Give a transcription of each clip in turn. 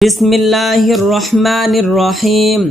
বিসমিল্লাহির রহমানির রহিম।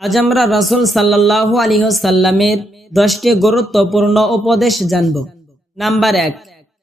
আজ আমরা রাসূল সাল্লামের দশটি গুরুত্বপূর্ণ উপদেশ জানব। নাম্বার এক,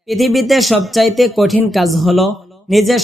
পৃথিবীতে সবচাইতে কঠিন কাজ হলো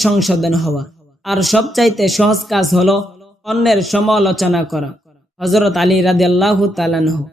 সংশোধন হওয়া, আর সবচাইতে সহজ কাজ হলো অন্যের সমালোচনা করা। হজরত আলী তাআলাহু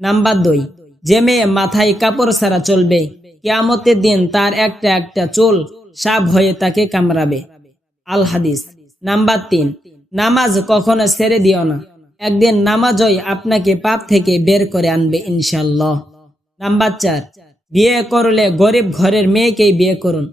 নাম্বার দুই, যে মেয়ে মাথায় কাপড় ছাড়া চলবে, কিয়ামতের দিন তার একটা একটা চুল সাপ হয়ে তাকে কামড়াবে। আল হাদিস নাম্বার তিন, নামাজ কখনো ছেড়ে দিও না। একদিন নামাজই আপনাকে পাপ থেকে বের করে আনবে ইনশাল্লাহ নাম্বার চার, বিয়ে করলে গরিব ঘরের মেয়েকেই বিয়ে করুন।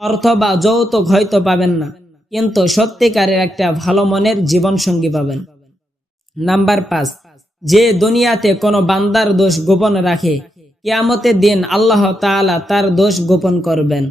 অর্থ বা যৌতুক হয়তো পাবেন না, কিন্তু সত্যিকারের একটা ভালো মনের জীবন সঙ্গী পাবেন। নাম্বার পাঁচ, যে দুনিয়াতে কোনো বান্দার দোষ গোপন রাখে, কেয়ামতের দিন আল্লাহ তাআলা তার দোষ গোপন করবেন।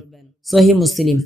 সহি মুসলিম।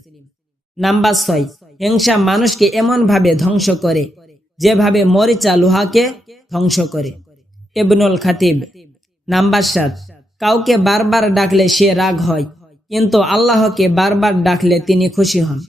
নাম্বার ছয়, হিংসা মানুষকে এমন ভাবে ধ্বংস করে, যেভাবে মরিচা লোহাকে ধ্বংস করে। ইবনুল খাতিব, নাম্বার সাত, কাউকে বারবার ডাকলে সে রাগ হয়, কিন্তু আল্লাহকে বারবার ডাকলে তিনি খুশি হন।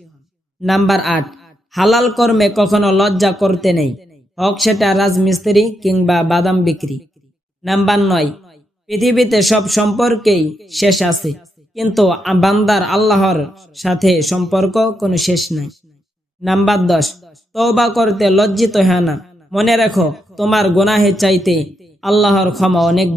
নাম্বার আট, হালাল কর্মে কখনো লজ্জা করতে নেই, হোক সেটা রাজমিস্ত্রি কিংবা বাদাম বিক্রি। নাম্বার নয়, পৃথিবীতে সব সম্পর্কেই শেষ আছে। কিন্তু বান্দার আল্লাহর সাথে সম্পর্ক কোনো শেষ নাই। নাম্বার দশ, তওবা করতে লজ্জিত হয় না। মনে রেখো, তোমার গোনাহে চাইতে আল্লাহর ক্ষমা অনেক